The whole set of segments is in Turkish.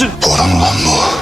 edemezsin. Boran ulan bu.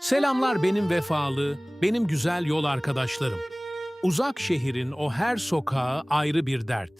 Selamlar benim vefalı, benim güzel yol arkadaşlarım. Uzak şehrin o her sokağı ayrı bir dert.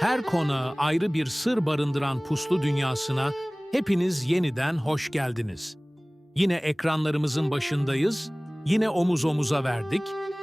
Her konağı ayrı bir sır barındıran puslu dünyasına hepiniz yeniden hoş geldiniz. Yine ekranlarımızın başındayız, yine omuz omuza verdik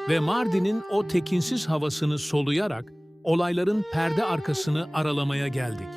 ve Mardin'in o tekinsiz havasını soluyarak olayların perde arkasını aralamaya geldik.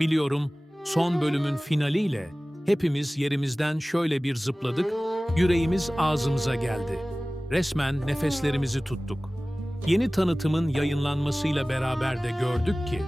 Biliyorum son bölümün finaliyle hepimiz yerimizden şöyle bir zıpladık, yüreğimiz ağzımıza geldi. Resmen nefeslerimizi tuttuk. Yeni tanıtımın yayınlanmasıyla beraber de gördük ki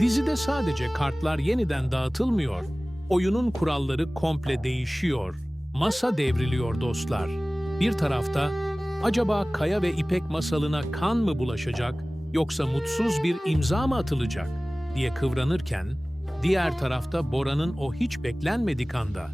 dizide sadece kartlar yeniden dağıtılmıyor, oyunun kuralları komple değişiyor, masa devriliyor dostlar. Bir tarafta acaba Kaya ve İpek masalına kan mı bulaşacak yoksa mutsuz bir imza mı atılacak diye kıvranırken diğer tarafta Bora'nın o hiç beklenmedik anda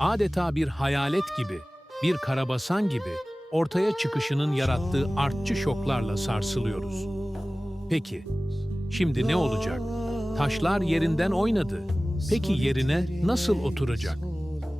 adeta bir hayalet gibi, bir karabasan gibi ortaya çıkışının yarattığı artçı şoklarla sarsılıyoruz. Peki, şimdi ne olacak? Taşlar yerinden oynadı. Peki yerine nasıl oturacak?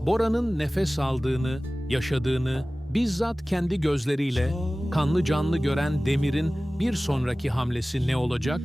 Bora'nın nefes aldığını, yaşadığını bizzat kendi gözleriyle kanlı canlı gören Demir'in bir sonraki hamlesi ne olacak?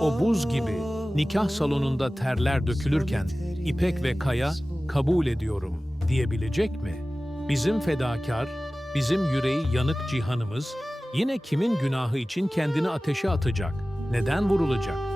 O buz gibi nikah salonunda terler dökülürken İpek ve Kaya kabul ediyorum diyebilecek mi? Bizim fedakar, bizim yüreği yanık cihanımız yine kimin günahı için kendini ateşe atacak? Neden vurulacak?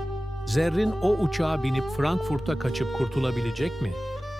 Zerrin o uçağa binip Frankfurt'a kaçıp kurtulabilecek mi?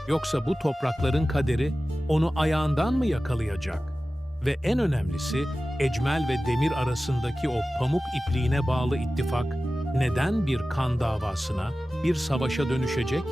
Yoksa bu toprakların kaderi onu ayağından mı yakalayacak? Ve en önemlisi Ecmel ve Demir arasındaki o pamuk ipliğine bağlı ittifak neden bir kan davasına, bir savaşa dönüşecek?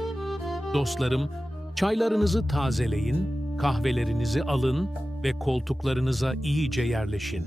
Dostlarım, çaylarınızı tazeleyin, kahvelerinizi alın ve koltuklarınıza iyice yerleşin.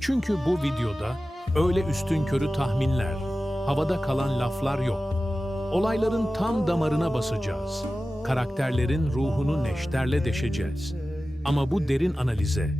Çünkü bu videoda öyle üstün körü tahminler, havada kalan laflar yok. Olayların tam damarına basacağız. Karakterlerin ruhunu neşterle deşeceğiz. Ama bu derin analize,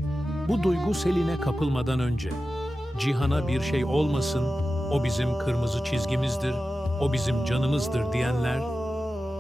bu duygu seline kapılmadan önce Cihan'a bir şey olmasın, o bizim kırmızı çizgimizdir, o bizim canımızdır diyenler,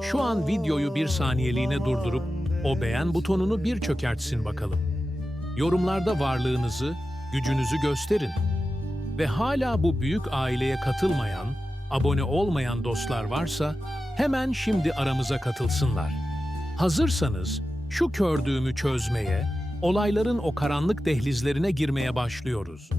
şu an videoyu bir saniyeliğine durdurup o beğen butonunu bir çökertsin bakalım. Yorumlarda varlığınızı, gücünüzü gösterin. Ve hala bu büyük aileye katılmayan, abone olmayan dostlar varsa hemen şimdi aramıza katılsınlar. Hazırsanız şu kördüğümü çözmeye, olayların o karanlık dehlizlerine girmeye başlıyoruz.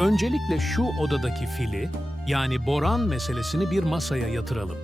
Öncelikle şu odadaki fili, yani Boran meselesini bir masaya yatıralım.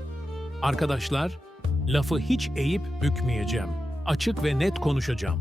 Arkadaşlar, lafı hiç eğip bükmeyeceğim. Açık ve net konuşacağım.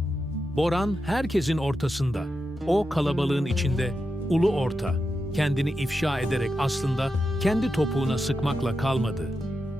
Boran herkesin ortasında, o kalabalığın içinde, ulu orta, kendini ifşa ederek aslında kendi topuğuna sıkmakla kalmadı.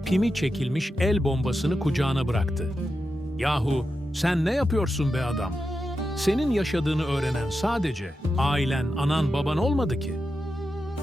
Pimi çekilmiş el bombasını kucağına bıraktı. Yahu sen ne yapıyorsun be adam? Senin yaşadığını öğrenen sadece ailen, anan, baban olmadı ki.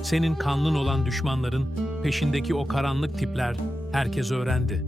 Senin kanlın olan düşmanların peşindeki o karanlık tipler herkes öğrendi.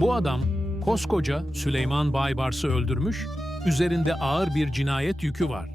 Bu adam koskoca Süleyman Baybars'ı öldürmüş, üzerinde ağır bir cinayet yükü var.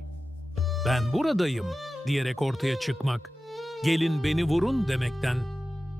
Ben buradayım diyerek ortaya çıkmak, gelin beni vurun demekten,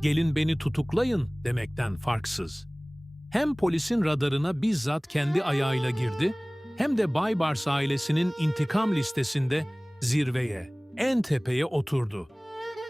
gelin beni tutuklayın demekten farksız. Hem polisin radarına bizzat kendi ayağıyla girdi, hem de Baybars ailesinin intikam listesinde zirveye, en tepeye oturdu.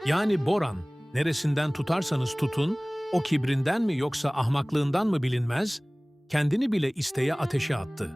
Yani Boran, neresinden tutarsanız tutun, o kibrinden mi yoksa ahmaklığından mı bilinmez, kendini bile isteye ateşe attı.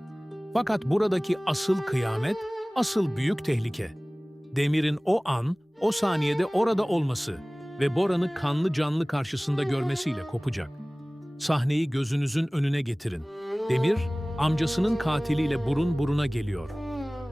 Fakat buradaki asıl kıyamet, asıl büyük tehlike. Demir'in o an, o saniyede orada olması ve Boran'ı kanlı canlı karşısında görmesiyle kopacak. Sahneyi gözünüzün önüne getirin. Demir, amcasının katiliyle burun buruna geliyor.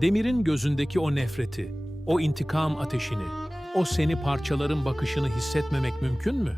Demir'in gözündeki o nefreti, o intikam ateşini, o seni parçaların bakışını hissetmemek mümkün mü?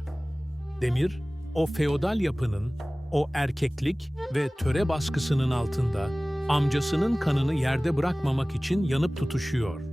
Demir, o feodal yapının, o erkeklik ve töre baskısının altında amcasının kanını yerde bırakmamak için yanıp tutuşuyor.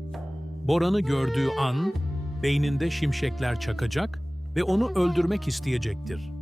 Boran'ı gördüğü an beyninde şimşekler çakacak ve onu öldürmek isteyecektir.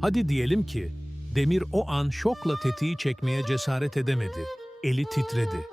Hadi diyelim ki Demir o an şokla tetiği çekmeye cesaret edemedi. Eli titredi.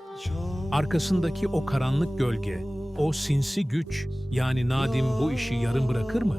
Arkasındaki o karanlık gölge, o sinsi güç, yani Nadim bu işi yarım bırakır mı?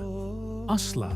Asla.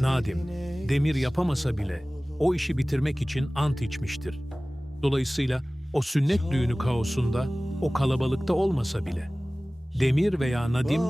Nadim, Demir yapamasa bile o işi bitirmek için ant içmiştir. Dolayısıyla o sünnet düğünü kaosunda, o kalabalıkta olmasa bile. Demir veya Nadim,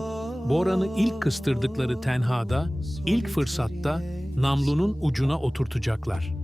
Boran'ı ilk kıstırdıkları tenhada, ilk fırsatta namlunun ucuna oturtacaklar.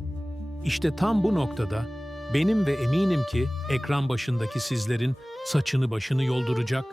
İşte tam bu noktada benim ve eminim ki ekran başındaki sizlerin saçını başını yolduracak,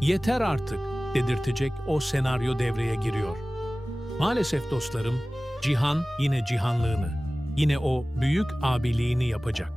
yeter artık dedirtecek o senaryo devreye giriyor. Maalesef dostlarım, Cihan yine cihanlığını, yine o büyük abiliğini yapacak.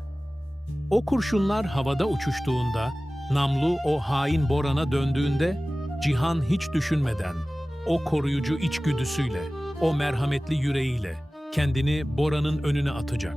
O kurşunlar havada uçuştuğunda, namlu o hain Boran'a döndüğünde, Cihan hiç düşünmeden, o koruyucu içgüdüsüyle, o merhametli yüreğiyle kendini Bora'nın önüne atacak.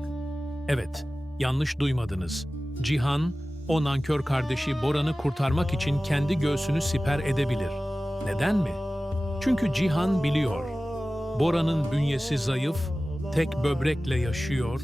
Evet, yanlış duymadınız. Cihan, o nankör kardeşi Boran'ı kurtarmak için kendi göğsünü siper edebilir. Neden mi? Çünkü Cihan biliyor. Bora'nın bünyesi zayıf, tek böbrekle yaşıyor,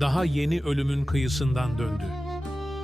daha yeni ölümün kıyısından döndü.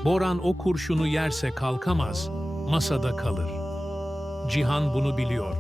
Boran o kurşunu yerse kalkamaz, masada kalır. Cihan bunu biliyor.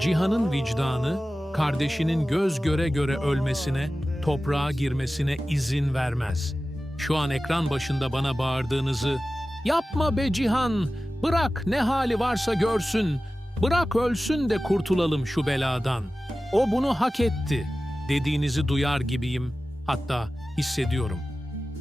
Cihan'ın vicdanı, kardeşinin göz göre göre ölmesine, toprağa girmesine izin vermez. Şu an ekran başında bana bağırdığınızı, ''Yapma be Cihan, bırak ne hali varsa görsün, bırak ölsün de kurtulalım şu beladan. O bunu hak etti.'' dediğinizi duyar gibiyim, hatta hissediyorum.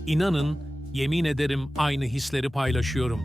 İnanın, yemin ederim aynı hisleri paylaşıyorum.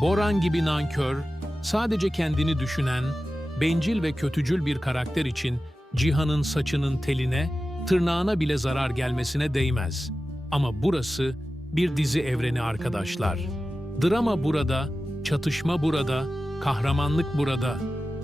Boran gibi nankör, sadece kendini düşünen, bencil ve kötücül bir karakter için Cihan'ın saçının teline, tırnağına bile zarar gelmesine değmez. Ama burası bir dizi evreni arkadaşlar. Drama burada, çatışma burada, kahramanlık burada.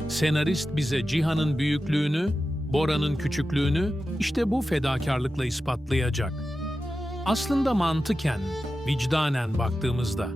Senarist bize Cihan'ın büyüklüğünü, Bora'nın küçüklüğünü işte bu fedakarlıkla ispatlayacak. Aslında mantıken, vicdanen baktığımızda,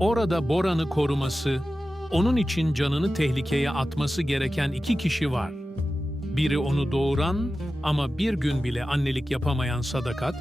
orada Bora'nı koruması, onun için canını tehlikeye atması gereken iki kişi var. Biri onu doğuran ama bir gün bile annelik yapamayan Sadakat,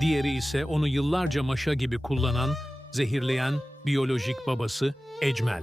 diğeri ise onu yıllarca maşa gibi kullanan, zehirleyen biyolojik babası Ecmel.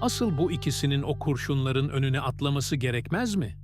Asıl bu ikisinin o kurşunların önüne atlaması gerekmez mi?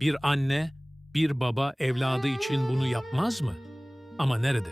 Bir anne, bir baba evladı için bunu yapmaz mı? Ama nerede?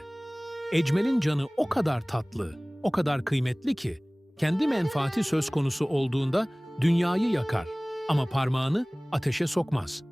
Ecmel'in canı o kadar tatlı, o kadar kıymetli ki, kendi menfaati söz konusu olduğunda dünyayı yakar ama parmağını ateşe sokmaz.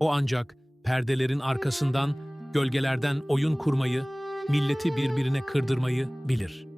O ancak perdelerin arkasından, gölgelerden oyun kurmayı, milleti birbirine kırdırmayı bilir.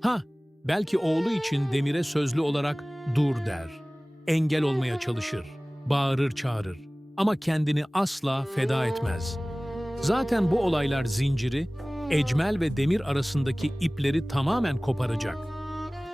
Ha, belki oğlu için Demir'e sözlü olarak dur der. Engel olmaya çalışır, bağırır çağırır ama kendini asla feda etmez. Zaten bu olaylar zinciri, Ecmel ve Demir arasındaki ipleri tamamen koparacak.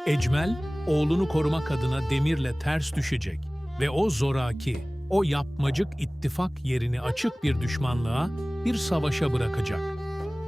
Ecmel, oğlunu korumak adına Demir'le ters düşecek ve o zoraki, o yapmacık ittifak yerini açık bir düşmanlığa, bir savaşa bırakacak.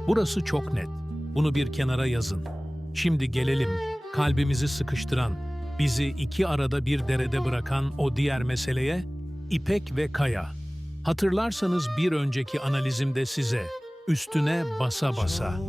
Burası çok net. Bunu bir kenara yazın. Şimdi gelelim, kalbimizi sıkıştıran, bizi iki arada bir derede bırakan o diğer meseleye, İpek ve Kaya. Hatırlarsanız bir önceki analizimde size, üstüne basa basa.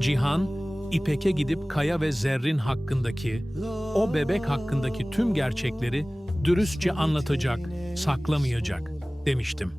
Cihan, İpek'e gidip Kaya ve Zerrin hakkındaki, o bebek hakkındaki tüm gerçekleri dürüstçe anlatacak, saklamayacak demiştim.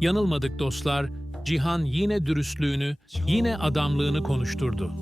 Yanılmadık dostlar, Cihan yine dürüstlüğünü, yine adamlığını konuşturdu.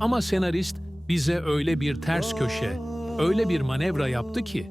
Ama senarist bize öyle bir ters köşe, öyle bir manevra yaptı ki,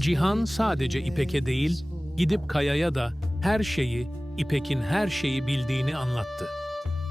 Cihan sadece İpek'e değil, gidip Kaya'ya da her şeyi, İpek'in her şeyi bildiğini anlattı.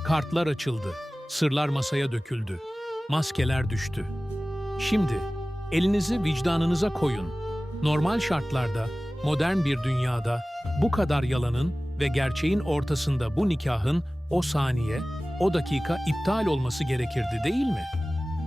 Kartlar açıldı, sırlar masaya döküldü, maskeler düştü. Şimdi elinizi vicdanınıza koyun. Normal şartlarda, modern bir dünyada bu kadar yalanın ve gerçeğin ortasında bu nikahın o saniye, o dakika iptal olması gerekirdi değil mi?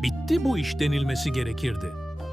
Bitti bu iş denilmesi gerekirdi.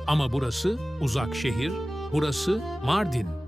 Ama burası uzak şehir, burası Mardin.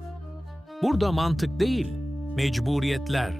Burada mantık değil, mecburiyetler,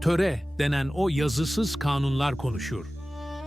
töre denen o yazısız kanunlar konuşur.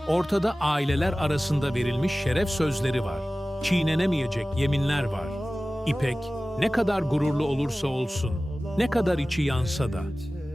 Ortada aileler arasında verilmiş şeref sözleri var. Çiğnenemeyecek yeminler var. İpek ne kadar gururlu olursa olsun, ne kadar içi yansa da,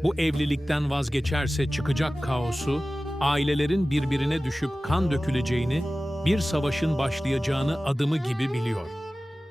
Bu evlilikten vazgeçerse çıkacak kaosu, ailelerin birbirine düşüp kan döküleceğini, bir savaşın başlayacağını adımı gibi biliyor.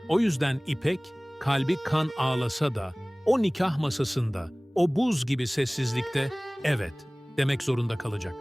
O yüzden İpek, kalbi kan ağlasa da, o nikah masasında, o buz gibi sessizlikte evet demek zorunda kalacak.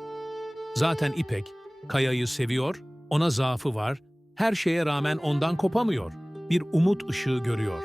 Zaten İpek, Kaya'yı seviyor, ona zaafı var, her şeye rağmen ondan kopamıyor. Bir umut ışığı görüyor.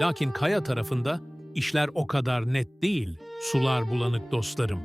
Lakin Kaya tarafında işler o kadar net değil, sular bulanık dostlarım.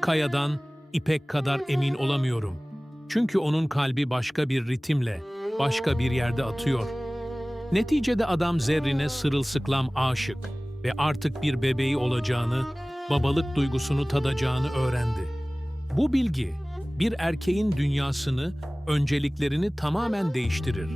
Kaya'dan İpek kadar emin olamıyorum. Çünkü onun kalbi başka bir ritimle, başka bir yerde atıyor. Neticede adam Zerrin'e sırılsıklam aşık ve artık bir bebeği olacağını, babalık duygusunu tadacağını öğrendi. Bu bilgi bir erkeğin dünyasını, önceliklerini tamamen değiştirir.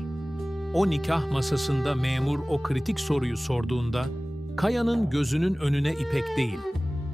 O nikah masasında memur o kritik soruyu sorduğunda, Kaya'nın gözünün önüne ipek değil,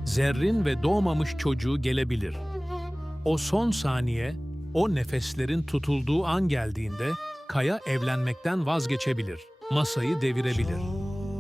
zerrin ve doğmamış çocuğu gelebilir. O son saniye, o nefeslerin tutulduğu an geldiğinde, Kaya evlenmekten vazgeçebilir, masayı devirebilir.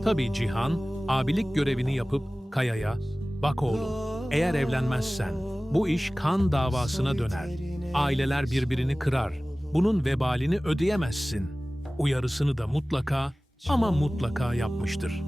Tabii Cihan, abilik görevini yapıp Kaya'ya, ''Bak oğlum, eğer evlenmezsen bu iş kan davasına döner. Aileler birbirini kırar. Bunun vebalini ödeyemezsin.'' Uyarısını da mutlaka ama mutlaka yapmıştır.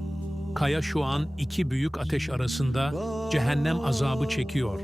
Kaya şu an iki büyük ateş arasında cehennem azabı çekiyor.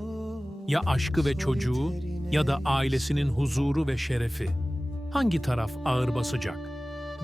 Ya aşkı ve çocuğu ya da ailesinin huzuru ve şerefi. Hangi taraf ağır basacak?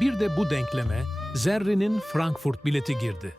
Bir de bu denkleme Zerrin'in Frankfurt bileti girdi.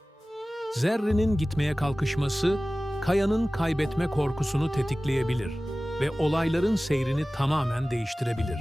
Zerrin'in gitmeye kalkışması Kaya'nın kaybetme korkusunu tetikleyebilir ve olayların seyrini tamamen değiştirebilir.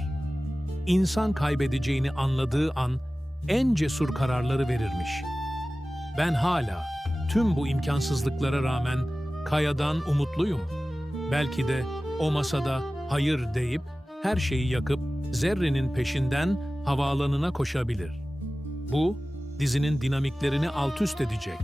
İnsan kaybedeceğini anladığı an en cesur kararları verirmiş. Ben hala tüm bu imkansızlıklara rağmen Kaya'dan umutluyum. Belki de o masada hayır deyip her şeyi yakıp Zerrin'in peşinden havaalanına koşabilir. Bu dizinin dinamiklerini alt üst edecek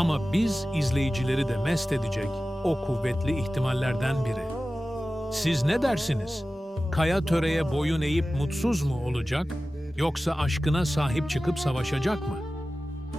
ama biz izleyicileri de mest edecek o kuvvetli ihtimallerden biri. Siz ne dersiniz? Kaya töreye boyun eğip mutsuz mu olacak yoksa aşkına sahip çıkıp savaşacak mı?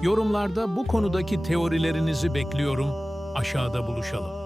Yorumlarda bu konudaki teorilerinizi bekliyorum. Aşağıda buluşalım.